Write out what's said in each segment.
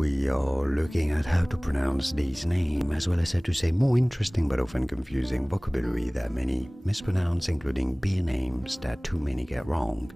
we are looking at how to pronounce these names as well as how to say more interesting but often confusing vocabulary that many mispronounce, including beer names that too many get wrong.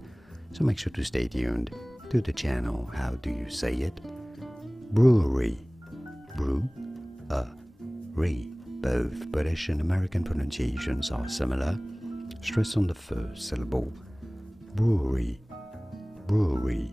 So make sure to stay tuned to the channel. How do you say it? Brewery. Brew. A. Re. Both British and American pronunciations are similar. Stress on the first syllable. Brewery. Brewery.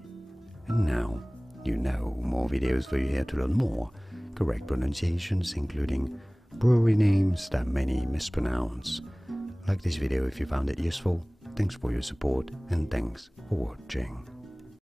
And now you know more videos for you here to learn more correct pronunciations, including brewery names that many mispronounce. Like this video if you found it useful. Thanks for your support and thanks for watching.